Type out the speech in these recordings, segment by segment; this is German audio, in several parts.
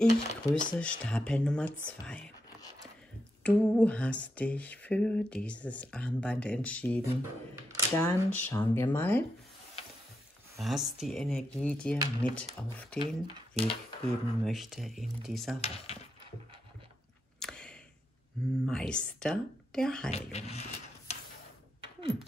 Ich grüße Stapel Nummer 2. Du hast dich für dieses Armband entschieden. Dann schauen wir mal, was die Energie dir mit auf den Weg geben möchte in dieser Woche. Meister der Heilung. Hm.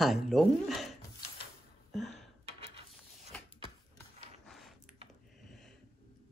Heilung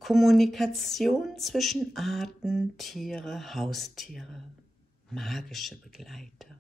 Kommunikation zwischen Arten, Tiere, Haustiere, magische Begleiter.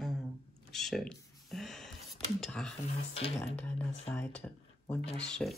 Oh, schön. Den Drachen hast du hier an deiner Seite. Wunderschön.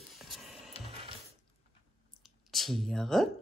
Tiere.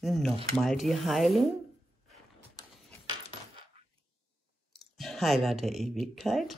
Nochmal die Heilung. Heiler der Ewigkeit.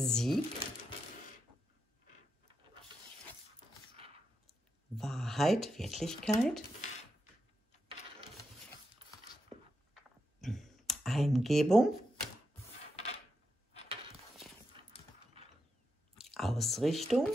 Sieg, Wahrheit, Wirklichkeit, Eingebung, Ausrichtung,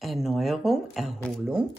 Erneuerung, Erholung,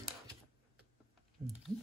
mhm.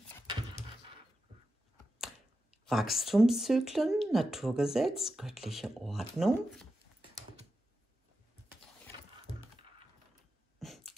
Wachstumszyklen, Naturgesetz, göttliche Ordnung,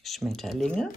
Schmetterlinge,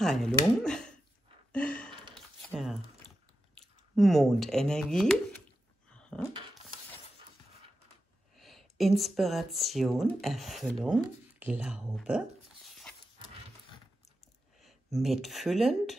Heilung, ja. Mondenergie. Inspiration, Erfüllung, Glaube, mitfühlend,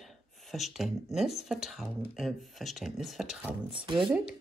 Verständnis, Vertrauen, äh, Verständnis vertrauenswürdig.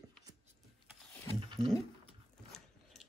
Mhm.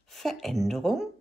Veränderung,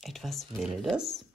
etwas Wildes.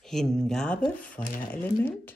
Hingabe, Feuerelement.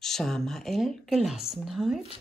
Shamael, Gelassenheit.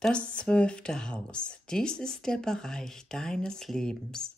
Das zwölfte Haus, dies ist der Bereich deines Lebens,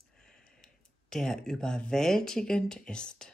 der überwältigend ist.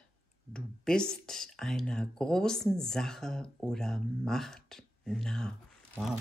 Du bist einer großen Sache oder Macht nah. Wow,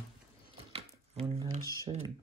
wunderschön.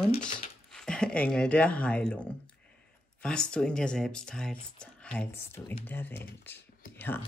Und Engel der Heilung. Was du in dir selbst heilst, heilst du in der Welt. Ja.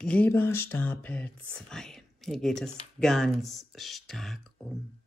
Lieber Stapel 2. Hier geht es ganz stark um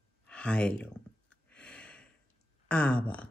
Heilung. Aber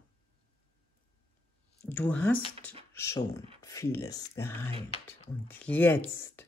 du hast schon vieles geheilt und jetzt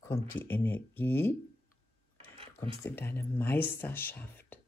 kommt die Energie, du kommst in deine Meisterschaft.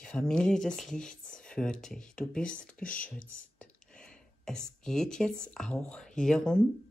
Die Familie des Lichts führt dich, du bist geschützt. Es geht jetzt auch hierum,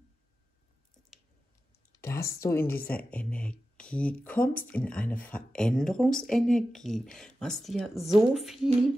dass du in dieser Energie Energie kommst, in eine Veränderungsenergie, machst dir so viel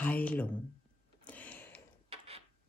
Heilung.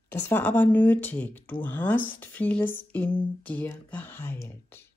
Das war aber nötig. Du hast vieles in dir geheilt.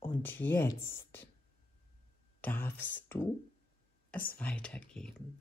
Und jetzt darfst du es weitergeben.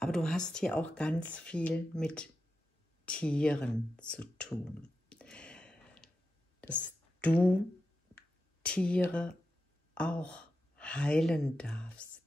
Aber du hast hier auch ganz viel mit Tieren zu tun. Dass du Tiere auch heilen darfst,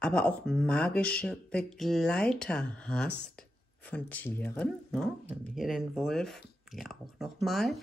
aber auch magische Begleiter hast von Tieren, ne? hier den Wolf, ja auch nochmal,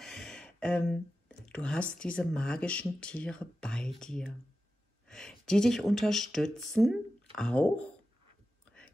ähm, du hast diese magischen Tiere bei dir, die dich unterstützen, auch,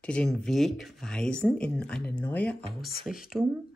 die den Weg weisen in eine neue Ausrichtung,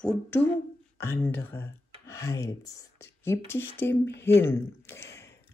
wo du andere heilst. Gib dich dem hin.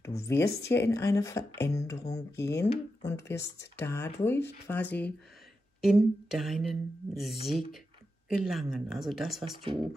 Du wirst hier in eine Veränderung gehen und wirst dadurch quasi in deinen Sieg gelangen. Also das, was du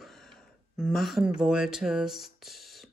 machen wolltest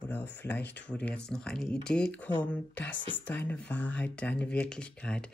oder vielleicht, wo dir jetzt noch eine Idee kommt, das ist deine Wahrheit, deine Wirklichkeit.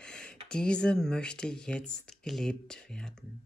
Diese möchte jetzt gelebt werden.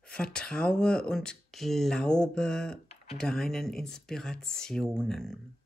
Vertraue und glaube deinen Inspirationen.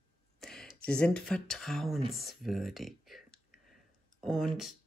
Sie sind vertrauenswürdig. Und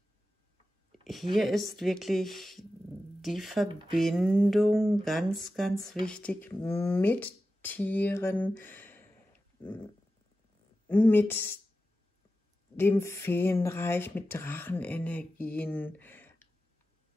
hier ist wirklich die Verbindung ganz, ganz wichtig mit Tieren, mit dem Feenreich, mit Drachenenergien,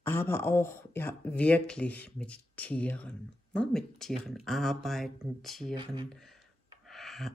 aber auch ja wirklich mit Tieren, ne? mit Tieren arbeiten, Tieren,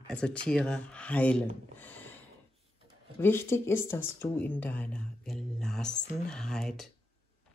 also Tiere heilen. Wichtig ist, dass du in deiner Gelassenheit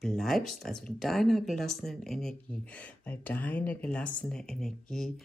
bleibst, also in deiner gelassenen Energie, weil deine gelassene Energie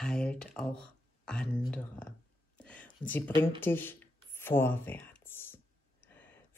heilt auch andere. Und sie bringt dich vorwärts.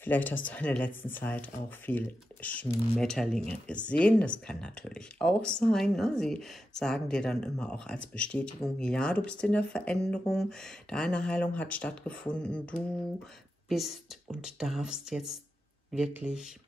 Vielleicht hast du in der letzten Zeit auch viel Schmetterlinge gesehen. Das kann natürlich auch sein. Ne? Sie sagen dir dann immer auch als Bestätigung, ja, du bist in der Veränderung, deine Heilung hat stattgefunden, du bist und darfst jetzt wirklich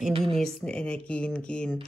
in die nächsten Energien gehen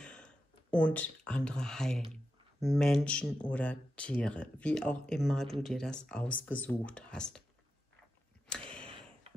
und andere heilen. Menschen oder Tiere, wie auch immer du dir das ausgesucht hast.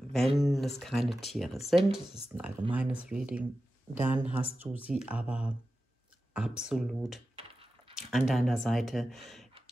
Wenn es keine Tiere sind, es ist ein allgemeines Reading, dann hast du sie aber absolut an deiner Seite,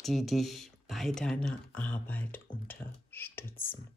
die dich bei deiner Arbeit unterstützen.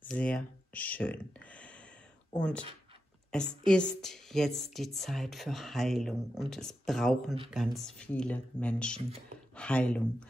Sehr schön. Und es ist jetzt die Zeit für Heilung und es brauchen ganz viele Menschen Heilung.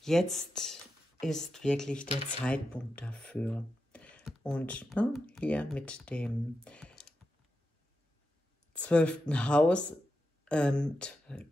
Jetzt ist wirklich der Zeitpunkt dafür. Und ne, hier mit dem zwölften Haus, ähm,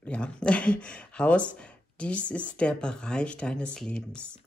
ja, Haus, dies ist der Bereich deines Lebens,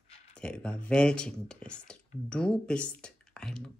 der überwältigend ist. Du bist ein,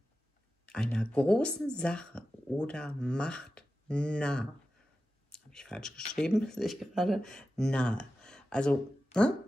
einer großen Sache oder Macht nah. Habe ich falsch geschrieben, sehe ich gerade. Nahe. Also, ne?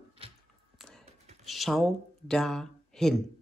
schau da hin.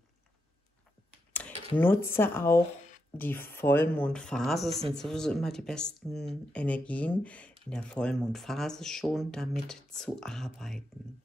Nutze auch die Vollmondphase, das sind sowieso immer die besten Energien, in der Vollmondphase schon damit zu arbeiten.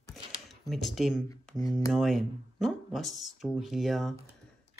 Mit dem Neuen, ne, was du hier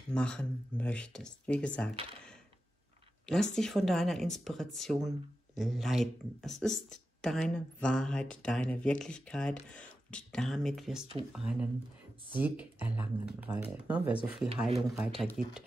machen möchtest. Wie gesagt, lass dich von deiner Inspiration leiten. Es ist deine Wahrheit, deine Wirklichkeit und damit wirst du einen Sieg erlangen, weil ne, wer so viel Heilung weitergibt,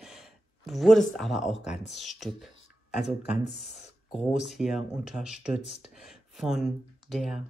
du wurdest aber auch ganz Stück, also ganz groß hier unterstützt von der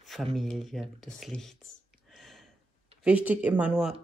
Familie des Lichts. Wichtig immer nur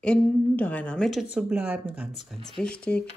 in deiner Mitte zu bleiben, ganz, ganz wichtig.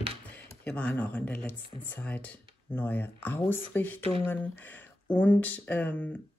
Hier waren auch in der letzten Zeit neue Ausrichtungen und ähm,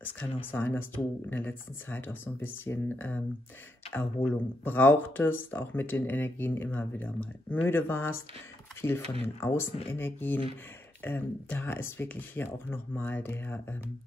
es kann auch sein, dass du in der letzten Zeit auch so ein bisschen ähm, Erholung brauchtest, auch mit den Energien immer wieder mal müde warst, viel von den Außenenergien. Ähm, da ist wirklich hier auch nochmal der ähm,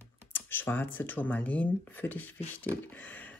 schwarze Turmalin für dich wichtig.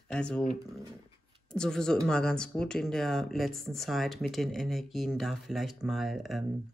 Also sowieso immer ganz gut in der letzten Zeit mit den Energien, da vielleicht mal ähm,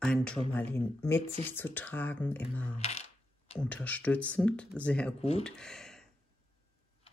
einen Turmalin mit sich zu tragen, immer unterstützend, sehr gut.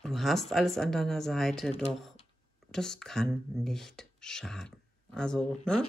Du hast alles an deiner Seite, doch das kann nicht schaden. Also, ne?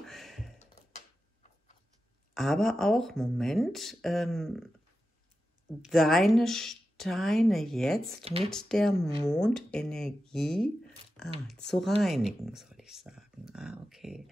Aber auch, Moment, ähm, deine Steine jetzt mit der Mondenergie ah, zu reinigen, soll ich sagen. Ah, okay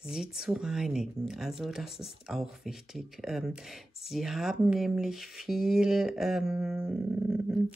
sie zu reinigen. Also das ist auch wichtig. Ähm, sie haben nämlich viel ähm,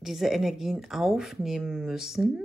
diese Energien aufnehmen müssen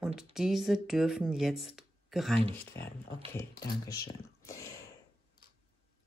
und diese dürfen jetzt gereinigt werden. Okay, danke schön.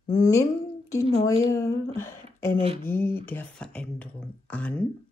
Nimm die neue Energie der Veränderung an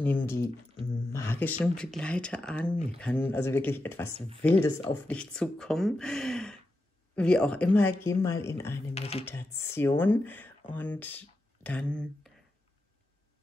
Nimm die magischen Begleiter an. Hier kann also wirklich etwas Wildes auf dich zukommen. Wie auch immer, geh mal in eine Meditation und dann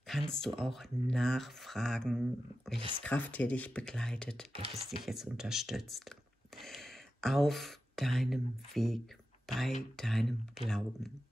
kannst du auch nachfragen, welches Krafttier dich begleitet, welches dich jetzt unterstützt. Auf deinem Weg, bei deinem Glauben.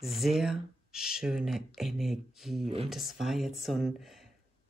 Sehr schöne Energie. Und es war jetzt so ein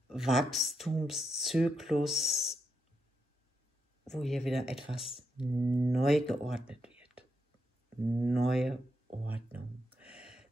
Wachstumszyklus, wo hier wieder etwas neu geordnet wird. Neue Ordnung.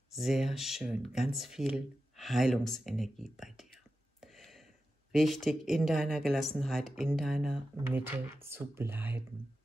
Sehr schön. Ganz viel Heilungsenergie bei dir. Wichtig, in deiner Gelassenheit, in deiner Mitte zu bleiben.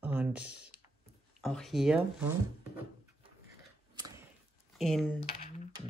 Und auch hier hm, in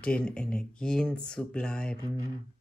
den Energien zu bleiben.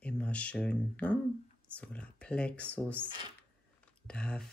Immer schön. Ne? Solarplexus darf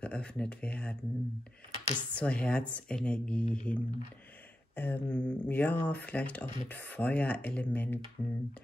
geöffnet werden bis zur Herzenergie hin. Ähm, ja, vielleicht auch mit Feuerelementen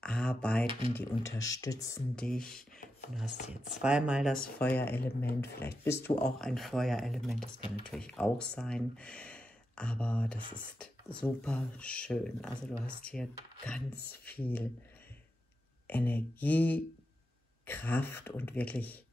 arbeiten, die unterstützen dich. Du hast hier zweimal das Feuerelement. Vielleicht bist du auch ein Feuerelement. Das kann natürlich auch sein. Aber das ist super schön. Also du hast hier ganz viel Energie, Kraft und wirklich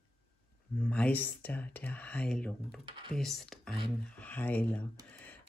Meister der Heilung. Du bist ein Heiler,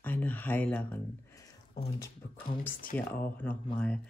eine Heilerin und bekommst hier auch nochmal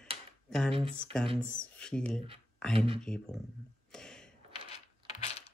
ganz, ganz viel Eingebung.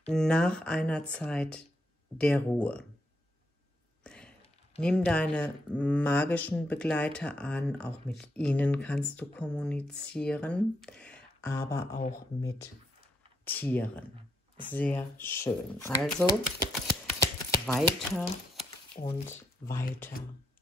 Nach einer Zeit der Ruhe. Nimm deine magischen Begleiter an, auch mit ihnen kannst du kommunizieren, aber auch mit Tieren. Sehr schön. Also weiter und weiter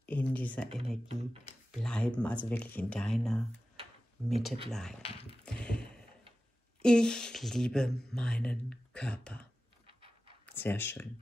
in dieser Energie bleiben, also wirklich in deiner Mitte bleiben. Ich liebe meinen Körper. Sehr schön.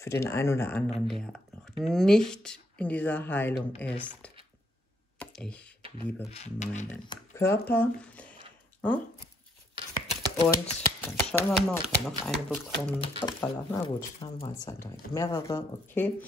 Für den einen oder anderen, der noch nicht in dieser Heilung ist, ich liebe meinen Körper. Und dann schauen wir mal, ob wir noch eine bekommen. Hoppala, na gut, haben wir jetzt dann direkt mehrere. Okay.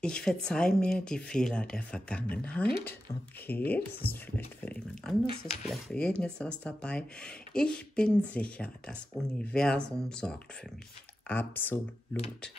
Ich verzeihe mir die Fehler der Vergangenheit. Okay, das ist vielleicht für jemand anderes, das ist vielleicht für jeden jetzt was dabei. Ich bin sicher, das Universum sorgt für mich. Absolut.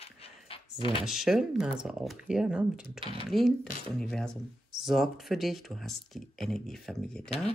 Sehr schön, also auch hier ne, mit dem Turmalin. Das Universum sorgt für dich, du hast die Energiefamilie da.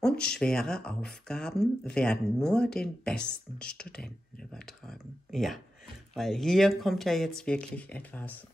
Und schwere Aufgaben werden nur den besten Studenten übertragen. Ja, weil hier kommt ja jetzt wirklich etwas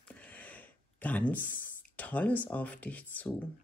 ganz Tolles auf dich zu.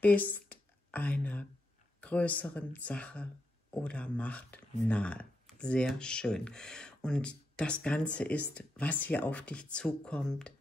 Bist einer größeren Sache oder Macht nahe. Sehr schön. Und das Ganze ist, was hier auf dich zukommt,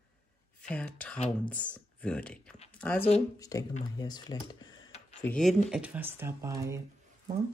vertrauenswürdig. Also, ich denke mal, hier ist vielleicht für jeden etwas dabei. Ne?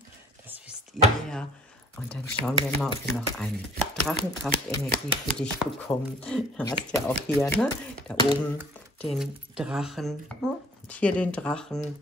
Das wisst ihr ja. Und dann schauen wir mal, ob wir noch eine Drachenkraftenergie für dich bekommen. Du hast ja auch hier, ne? da oben den Drachen ne? und hier den Drachen.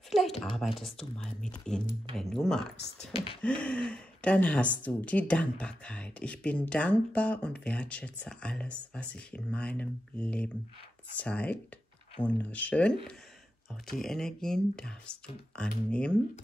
Vielleicht arbeitest du mal mit ihnen, wenn du magst. Dann hast du die Dankbarkeit. Ich bin dankbar und wertschätze alles, was sich in meinem Leben zeigt Wunderschön. Auch die Energien darfst du annehmen.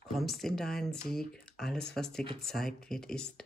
Kommst in deinen Sieg. Alles, was dir gezeigt wird, ist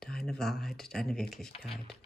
deine Wahrheit, deine Wirklichkeit.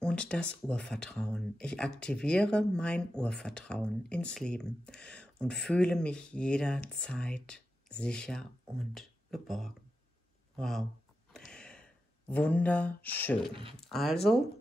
Und das Urvertrauen. Ich aktiviere mein Urvertrauen ins Leben und fühle mich jederzeit sicher und geborgen. Wow. Wunderschön. Also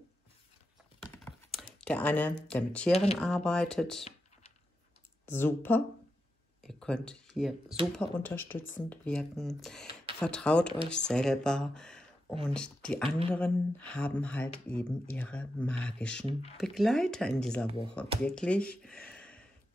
der eine, der mit Tieren arbeitet, super. Ihr könnt hier super unterstützend wirken. Vertraut euch selber. Und die anderen haben halt eben ihre magischen Begleiter in dieser Woche. Wirklich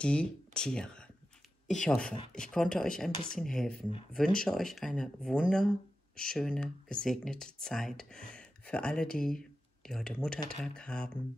die Tiere. Ich hoffe, ich konnte euch ein bisschen helfen. Wünsche euch eine wunderschöne, gesegnete Zeit. Für alle die, die heute Muttertag haben,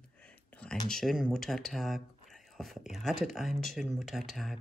noch einen schönen Muttertag oder ich hoffe, ihr hattet einen schönen Muttertag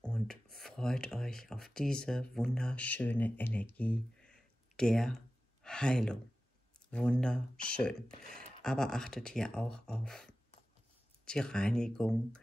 und freut euch auf diese wunderschöne Energie der Heilung. Wunderschön. Aber achtet hier auch auf die Reinigung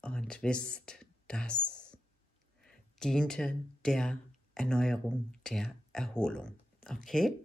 und wisst, das diente der Erneuerung, der Erholung. Okay?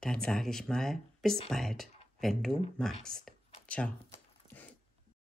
Dann sage ich mal, bis bald, wenn du magst. Ciao.